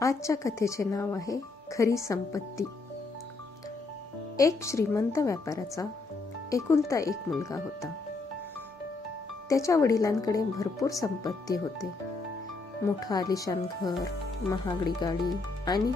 आजच्या कथेचे नाव आहे खरी संपत्ती. एक श्रीमंत व्यापाराचा एकुलता एक मुलगा होता. त्याच्या वडिलांकडे भरपूर संपत्ती होते. मोठं आलिशान घर महागडी गाडी आणि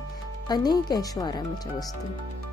अनेक ऐशो आरामाच्या वस्तू.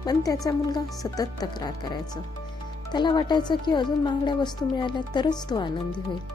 पण त्याचा मुलगा सतत तक्रार करायचा. त्याला वाटायचं की अजून महागड्या वस्तू मिळाल्या तरच तो आनंदी होईल.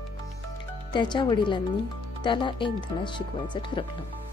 त्याच्या वडिलांनी त्याला एक धडा शिकवायचं ठरवलं.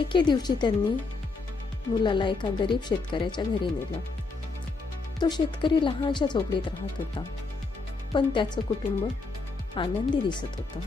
एके दिवशी त्यांनी मुलाला एका गरीब शेतकऱ्याच्या घरी नेलं. तो शेतकरी लहानशा झोपडीत राहत होता. पण त्याचं कुटुंब आनंदी दिसत होतं.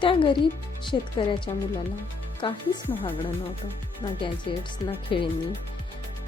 त्या गरीब शेतकऱ्याच्या मुलाला काहीच महागडं नव्हतं. ना गॅजेट्स ना खेळणी.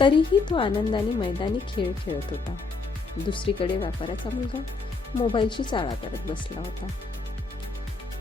तरीही तो आनंदाने मैदानी खेळ खेळत होता. दुसरीकडे व्यापाराचा मुलगा मोबाईलची चाळा करत बसला होता.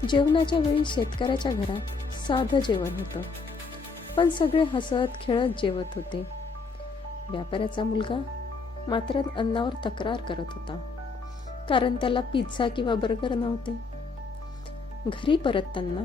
जेवणाच्या वेळी शेतकऱ्याच्या घरात साधं जेवण होतं. पण सगळे हसत खेळत जेवत होते. व्यापाऱ्याचा मुलगा मात्र अन्नावर तक्रार करत होता. कारण त्याला पिझ्झा किंवा बर्गर नव्हते. घरी परतताना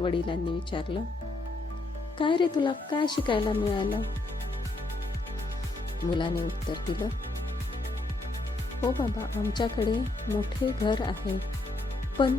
वडिलांनी विचारलं काय रे तुला काय शिकायला मिळालं? मुलाने उत्तर दिलं हो बाबा आमच्याकडे मोठे घर आहे पण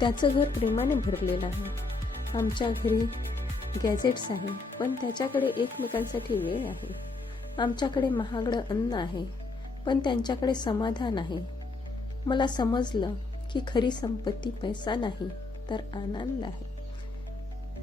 त्याचं घर प्रेमाने भरलेलं आहे. आमच्या घरी गॅजेट्स आहे पण त्याच्याकडे एकमेकांसाठी वेळ आहे. आमच्याकडे महागडं अन्न आहे पण त्यांच्याकडे समाधान आहे. मला समजलं की खरी संपत्ती पैसा नाही तर आनंद आहे.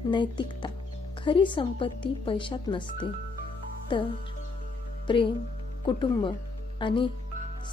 नैतिकता. खरी संपत्ती पैशात नसते. तर प्रेम कुटुंब आणि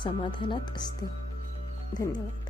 समाधानात असते. धन्यवाद.